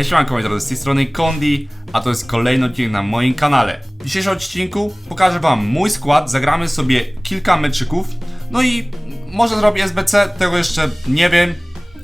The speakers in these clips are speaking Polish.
Hej, siemanko moi drodzy, z tej strony Kondi, a to jest kolejny odcinek na moim kanale. W dzisiejszym odcinku pokażę wam mój skład, zagramy sobie kilka meczyków, no i może zrobię SBC, tego jeszcze nie wiem.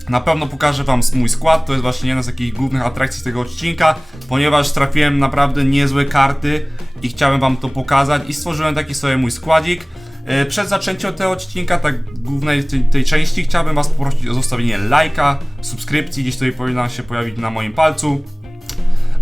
Na pewno pokażę wam mój skład, to jest właśnie jedna z takich głównych atrakcji tego odcinka, ponieważ trafiłem naprawdę niezłe karty i chciałem wam to pokazać i stworzyłem taki sobie mój składzik. E, Przed zaczęciem tego odcinka, tak głównej tej, tej części, chciałbym Was poprosić o zostawienie lajka, subskrypcji, gdzieś tutaj powinna się pojawić na moim palcu.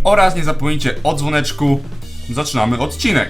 Oraz nie zapomnijcie o dzwoneczku. Zaczynamy odcinek.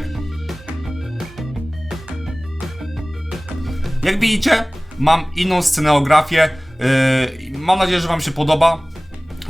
Jak widzicie, mam inną sceneografię. Yy, mam nadzieję, że Wam się podoba.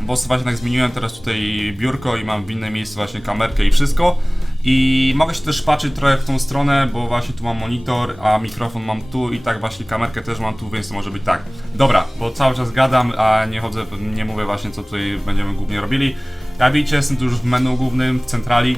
Bo właśnie tak zmieniłem teraz tutaj biurko i mam w innym miejscu właśnie kamerkę i wszystko. I mogę się też patrzeć trochę w tą stronę, bo właśnie tu mam monitor, a mikrofon mam tu i tak właśnie kamerkę też mam tu, więc to może być tak. Dobra, bo cały czas gadam, a nie chodzę, nie mówię właśnie co tutaj będziemy głównie robili. Jak widzicie, jestem tu już w menu głównym, w centrali.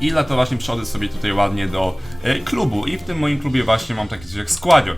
I to właśnie przechodzę sobie tutaj ładnie do e, klubu. I w tym moim klubie właśnie mam taki coś jak składzior.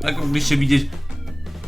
Tak jak mogliście widzieć,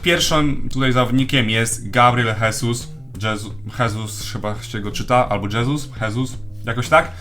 pierwszym tutaj zawodnikiem jest Gabriel Jesus. Jezu, Jesus chyba się go czyta, albo Jesus, Jesus, jakoś tak.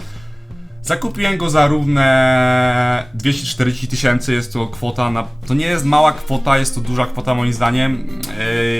Zakupiłem go za równe 240 tysięcy, jest to kwota na... To nie jest mała kwota, jest to duża kwota moim zdaniem.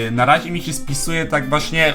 Yy, na razie mi się spisuje tak właśnie...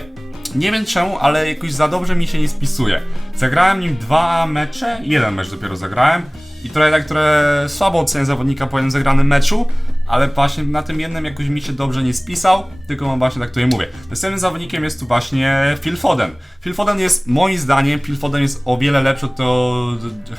Nie wiem czemu, ale jakoś za dobrze mi się nie spisuje. Zagrałem nim dwa mecze, jeden mecz dopiero zagrałem. I trochę tak, trochę słabo ocenię zawodnika po jednym zagranym meczu, ale właśnie na tym jednym jakoś mi się dobrze nie spisał, tylko mam właśnie tak tutaj mówię. Następnym zawodnikiem jest tu właśnie Phil Foden. Phil Foden jest, moim zdaniem, Phil Foden jest o wiele lepszy od tego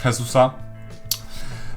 Jesusa,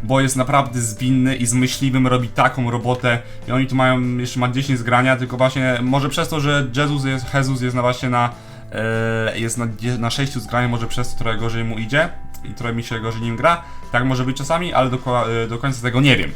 bo jest naprawdę zwinny i z myśliwym robi taką robotę i oni tu mają, jeszcze ma 10 zgrania, tylko właśnie może przez to, że Jesus jest, Jesus jest na właśnie na e, jest na, na 6 zgraniach, może przez to trochę gorzej mu idzie i trochę mi się gorzej nim gra, tak może być czasami, ale do, e, do końca tego nie wiem.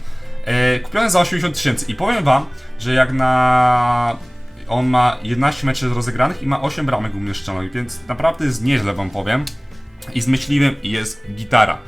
E, kupiony za 80 tysięcy i powiem wam, że jak na... On ma 11 meczów rozegranych i ma 8 bramek umieszczonych, więc naprawdę jest nieźle wam powiem. I z myśliwym jest gitara.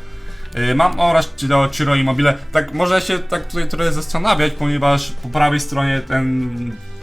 Yy, Mam oraz do Ciro Immobile. Tak, może się tak tutaj trochę zastanawiać, ponieważ po prawej stronie ten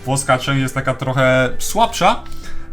włoska część jest taka trochę słabsza,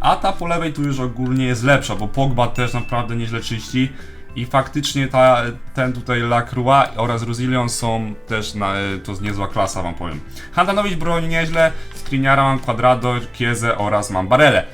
a ta po lewej tu już ogólnie jest lepsza, bo Pogba też naprawdę nieźle czyści. I faktycznie ta, ten tutaj Lacroix oraz Rosilion są też na, to jest niezła klasa wam powiem. Handanowicz broni nieźle, Skriniara mam Quadrado, Chiesa oraz mam Barele.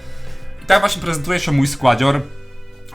I tak właśnie prezentuje się mój składzior.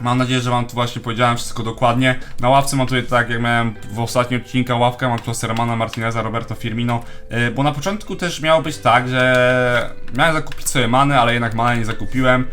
Mam nadzieję, że wam tu właśnie powiedziałem wszystko dokładnie. Na ławce mam tutaj tak jak miałem w ostatnim odcinku ławkę, mam Klostermana, Martineza, Roberto Firmino, yy, bo na początku też miało być tak, że miałem zakupić sobie manę, ale jednak manę nie zakupiłem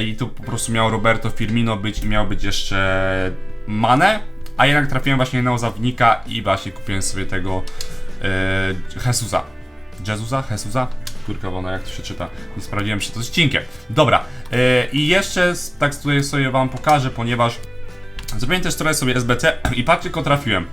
i tu po prostu miał Roberto Firmino być i miał być jeszcze manę, a jednak trafiłem właśnie na zawodnika i właśnie kupiłem sobie tego yy, Jesusa. Jesusa? Jesusa? Kurka wona, jak to się czyta? Nie sprawdziłem przed odcinkiem. Dobra, yy, i jeszcze tak tutaj sobie wam pokażę, ponieważ zrobiłem też trochę sobie SBC i patrzcie, tylko trafiłem.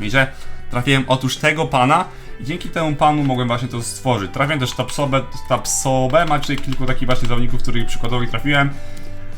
Widzicie? Trafiłem otóż tego pana i dzięki temu panu mogłem właśnie to stworzyć. Trafiłem też Tapsobę, Tapsobę, ma tutaj kilku takich właśnie zawodników, których przykładowych trafiłem.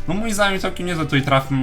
No moim zdaniem całkiem niezłe tutaj trafy,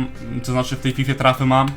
to znaczy w tej FIFA trafy mam.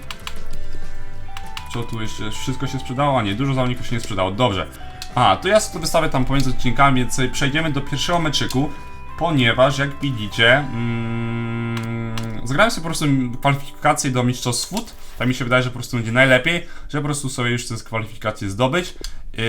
Co tu jeszcze? Wszystko się sprzedało? A nie, dużo zawodników się nie sprzedało. Dobrze. A, to ja sobie to wystawię tam pomiędzy odcinkami, więc przejdziemy do pierwszego meczyku, ponieważ jak widzicie, mm, zagrałem sobie po prostu kwalifikacje do Mistrzostw Foot. Tak mi się wydaje, że po prostu będzie najlepiej, że po prostu sobie już te kwalifikacje zdobyć. Yy,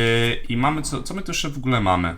I mamy, co, co my tu jeszcze w ogóle mamy?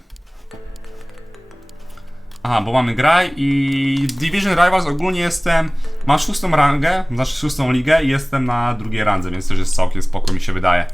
Aha, bo mamy graj i Division Rivals ogólnie jestem, mam szóstą rangę, znaczy szóstą ligę i jestem na drugiej randze, więc też jest całkiem spoko mi się wydaje.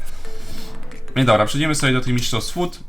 No i dobra, przejdziemy sobie do tych mistrzostw foot.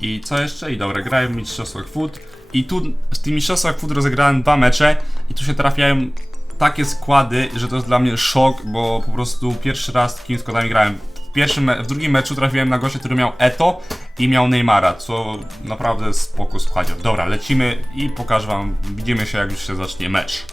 I co jeszcze? I dobra, grałem w mistrzostwach foot. I tu w tych mistrzostwach foot rozegrałem dwa mecze i tu się trafiają takie składy, że to jest dla mnie szok, bo po prostu pierwszy raz takimi składami grałem. Pierwszym, w drugim meczu trafiłem na gościa, który miał Eto i miał Neymara, co naprawdę spoko składzie. Dobra, lecimy i pokażę wam, widzimy się jak już się zacznie mecz.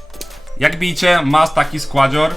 Jak widzicie, ma taki składzior,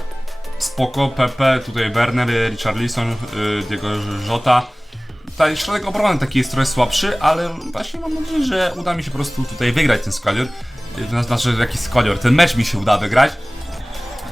spoko, Pepe, tutaj Werner, Richarlison, yy, Diego Jota. Tutaj środek obrony taki jest trochę słabszy, ale właśnie mam nadzieję, że uda mi się po prostu tutaj wygrać ten składzior. To Znaczy, jaki składzior, ten mecz mi się uda wygrać.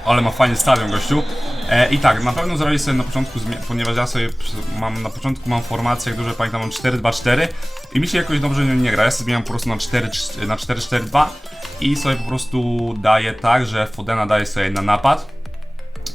Ale ma fajny stadion, gościu. E, I tak, na pewno zrobię sobie na początku, ponieważ ja sobie mam, na początku mam formację, jak dobrze pamiętam, mam 4-2-4 i mi się jakoś dobrze nie, nie gra. Ja sobie zmieniam po prostu na 4 na 4-4-2 i sobie po prostu daję tak, że Fodena daje sobie na napad,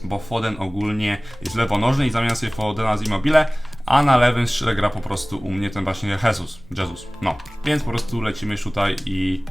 bo Foden ogólnie jest lewonożny i zamiast sobie Fodena z Immobile, a na lewym skrzydle gra po prostu u mnie ten właśnie Jesus, Jesus, no. Więc po prostu lecimy już tutaj i...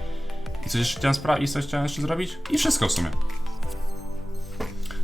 I coś jeszcze chciałem coś chciałem jeszcze zrobić? I wszystko w sumie.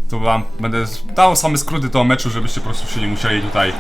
To wam będę dał same skróty tego meczu, żebyście po prostu się nie musieli tutaj...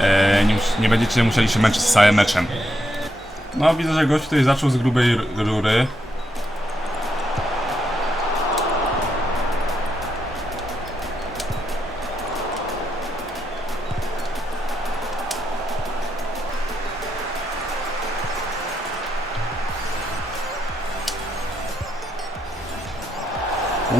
E, nie, nie będziecie musieli się męczyć z całym meczem. No, widzę, że gość tutaj zaczął z grubej rury.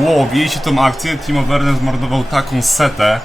Ło, widzieliście tą akcję? Timo Werner zmarnował taką setę.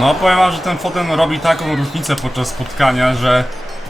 No, powiem wam, że ten Foden robi taką różnicę podczas spotkania, że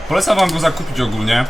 polecam wam go zakupić ogólnie.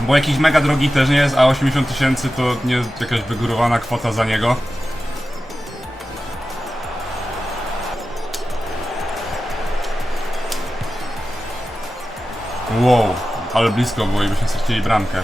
Bo jakiś mega drogi też nie jest, a 80 tysięcy to nie jest jakaś wygórowana kwota za niego. Wow, ale blisko było i byśmy stracili bramkę.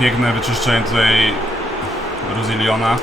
Piękne wyczyszczenie tutaj Rosiliona.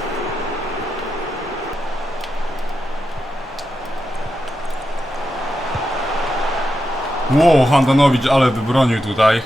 Wow, Handanowicz, ale wybronił tutaj.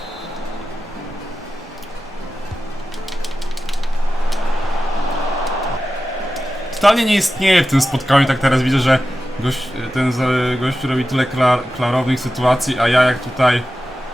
Totalnie nie istnieje w tym spotkaniu, tak teraz widzę, że gość, ten gościu robi tyle klar, klarownych sytuacji, a ja jak tutaj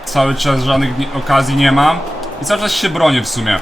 cały czas żadnych nie- okazji nie mam i cały czas się bronię w sumie.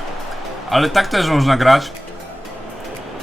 Ale tak też można grać.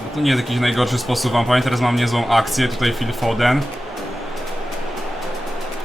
No to nie jest jakiś najgorszy sposób, wam powiem, teraz mam niezłą akcję, tutaj Phil Foden.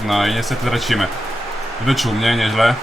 No i niestety tracimy. Wyczuł mnie nieźle.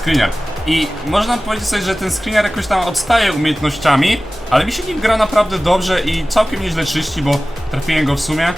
Screener. I można powiedzieć sobie, że ten screener jakoś tam odstaje umiejętnościami, ale mi się nim gra naprawdę dobrze i całkiem nieźle czyści, bo trafiłem go w sumie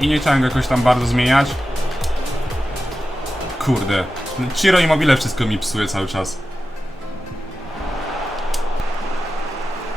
i nie chciałem go jakoś tam bardzo zmieniać. Kurde. Ciro i mobile wszystko mi psuje cały czas.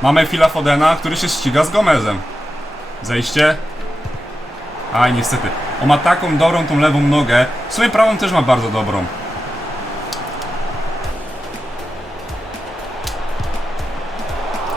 Mamy Phila Fodena, który się ściga z Gomezem. Zejście. Aj, niestety. On ma taką dobrą tą lewą nogę. W sumie prawą też ma bardzo dobrą.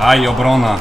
Aj, obrona.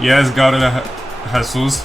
Jest Gabriel Je- Jesus.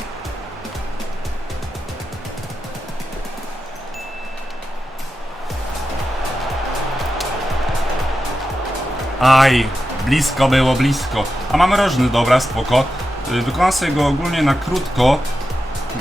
Aj, blisko było, blisko. A mamy rożny, dobra, spoko. Y, Wykonam sobie go ogólnie na krótko,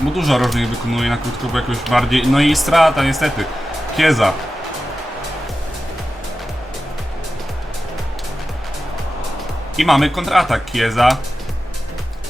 bo dużo rożnych wykonuję na krótko, bo jakoś bardziej... No i strata, niestety. Kieza. I mamy kontratak Kieza.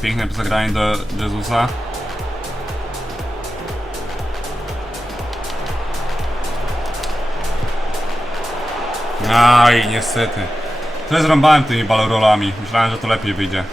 Piękne zagranie do Jezusa. Aj, niestety. Tyle zrąbałem tymi balorolami. Myślałem, że to lepiej wyjdzie.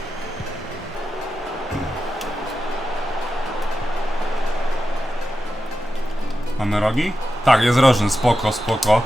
Mamy rogi? Tak, jest rożny, spoko, spoko.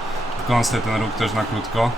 Sobie ten róg też na krótko.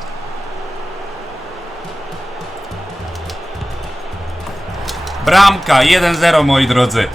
Bramka, 1-0 moi drodzy.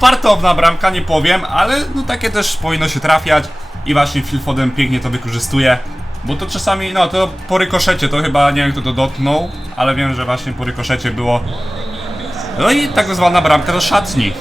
Fartowna bramka, nie powiem, ale no takie też powinno się trafiać. I właśnie Phil Foden pięknie to wykorzystuje. Bo to czasami, no to po rykoszecie, to chyba nie wiem kto to dotknął, ale wiem, że właśnie po rykoszecie było. No i tak zwana bramka do szatni.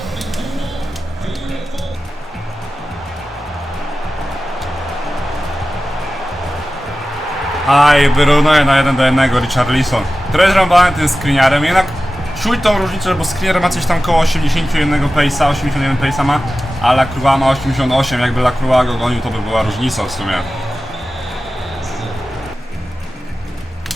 Aj, wyrównuje na 1 do 1 Richarlison. Trochę zrąbałem tym screeniarem, jednak czuć tą różnicę, bo screener ma coś tam koło 81 pace'a, 81 pace'a ma, a Lacroix ma 88, jakby Lacroix go gonił, to by była różnica w sumie.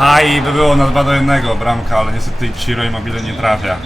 Aj, by było na 2 do 1 bramka, ale niestety Ciro i Mobile nie trafia.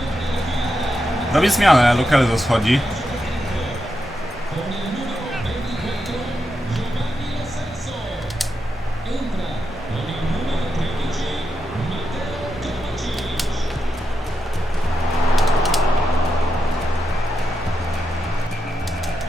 Robi zmianę, Lukelzo schodzi.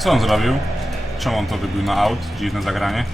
Co on zrobił? Czemu on to wybił na out? Dziwne zagranie.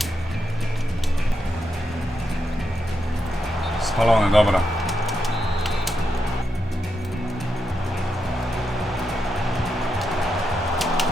Spalony, dobra.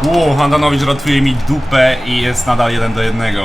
Wow, Handanowicz ratuje mi dupę i jest nadal 1 do 1.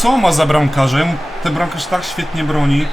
Co ma za bramkarzem? Ten bramkarz tak świetnie broni.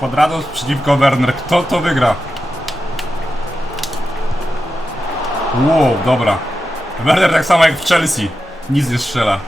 Quadrados przeciwko Werner. Kto to wygra? Wow, dobra. Werner tak samo jak w Chelsea. Nic nie strzela.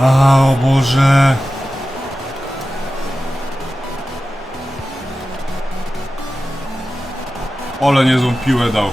A, o Boże. Ole niezłą piłę dał.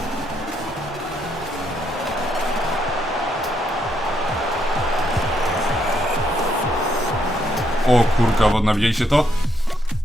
O kurka wodna, widzieliście to?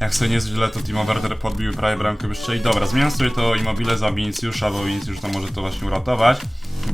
Jak sobie nieźle to Timo Werner podbił prawie bramkę wyższej. Dobra, zmieniam sobie to Immobile za Viniciusza, bo Vinicius to może to właśnie uratować.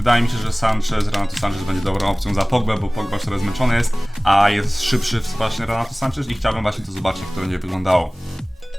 Wydaje mi się, że Sanchez, Renato Sanchez będzie dobrą opcją za Pogbę, bo Pogba już trochę zmęczony jest, a jest szybszy właśnie Renato Sanchez i chciałbym właśnie to zobaczyć, jak to będzie wyglądało.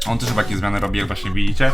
On też chyba jakieś zmiany robi, jak właśnie widzicie.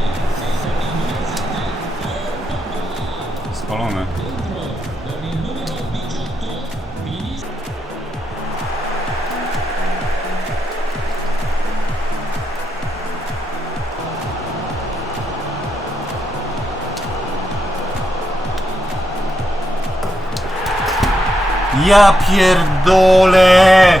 Ja pierdolę!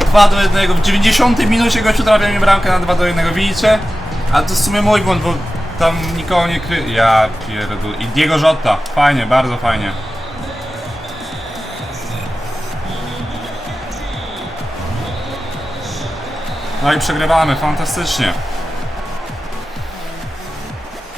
2 do 1. W 90 minucie gościu trafia mi bramkę na 2 do 1. Widzicie? A to w sumie mój błąd, bo tam nikogo nie kry... Ja pierdolę. I Diego Jota. Fajnie, bardzo fajnie. No i przegrywamy, fantastycznie.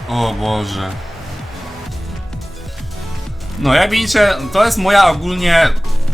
O Boże. No jak widzicie, to jest moja ogólnie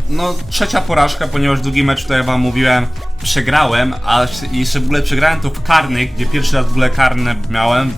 no trzecia porażka, ponieważ drugi mecz, tutaj wam mówiłem, przegrałem, a jeszcze w ogóle przegrałem to w karnych, gdzie pierwszy raz w ogóle karne miałem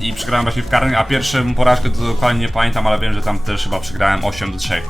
i przegrałem właśnie w karnych, a pierwszą porażkę to dokładnie nie pamiętam, ale wiem, że tam też chyba przegrałem 8 do 3.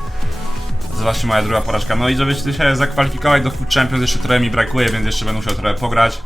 To jest właśnie moja druga porażka. No i żeby się zakwalifikować do Food Champions jeszcze trochę mi brakuje, więc jeszcze będę musiał trochę pograć.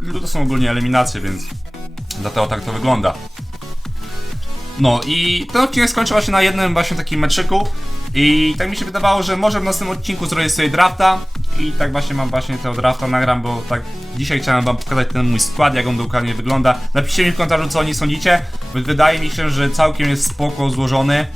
No to są ogólnie eliminacje, więc dlatego tak to wygląda. No i ten odcinek skończył się na jednym właśnie takim meczyku i tak mi się wydawało, że może w następnym odcinku zrobię sobie drafta i tak właśnie mam właśnie tego drafta nagram, bo tak dzisiaj chciałem wam pokazać ten mój skład, jak on dokładnie wygląda. Napiszcie mi w komentarzu co o nim sądzicie, wydaje mi się, że całkiem jest spoko złożony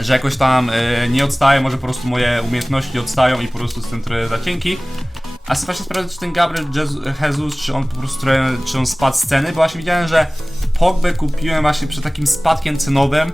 że jakoś tam y, nie odstaje, może po prostu moje umiejętności odstają i po prostu jestem trochę za cienki. A właśnie sprawdzić, czy ten Gabriel Jesus, czy on po prostu czy on spadł z ceny, bo właśnie widziałem, że Pogbę kupiłem właśnie przed takim spadkiem cenowym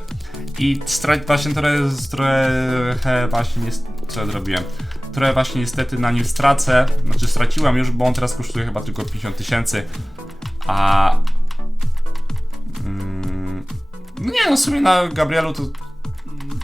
i stra- właśnie trochę, trochę właśnie, nie, co ja zrobiłem? Trochę właśnie niestety na nim stracę, znaczy straciłem już, bo on teraz kosztuje chyba tylko 50 tysięcy, a... Mm, nie no, w sumie na Gabrielu to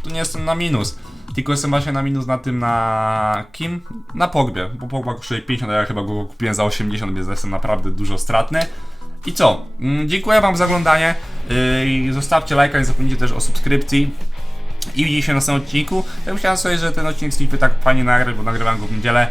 tu nie jestem na minus. Tylko jestem właśnie na minus na tym na kim? Na Pogbie, bo Pogba kosztuje 50, a ja chyba go kupiłem za 80, więc jestem naprawdę dużo stratny. I co? Mm, Dziękuję wam za oglądanie. Yy, zostawcie lajka, nie zapomnijcie też o subskrypcji. I widzimy się na następnym odcinku. Ja myślałem sobie, że ten odcinek z tak fajnie nagrać, bo nagrywam go w niedzielę.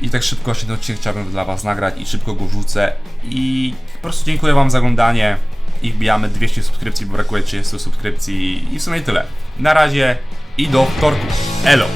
I tak szybko się ten odcinek chciałbym dla was nagrać i szybko go wrzucę. I po prostu dziękuję wam za oglądanie. I wbijamy 200 subskrypcji, bo brakuje 30 subskrypcji. I w sumie tyle. Na razie i do wtorku. Elo!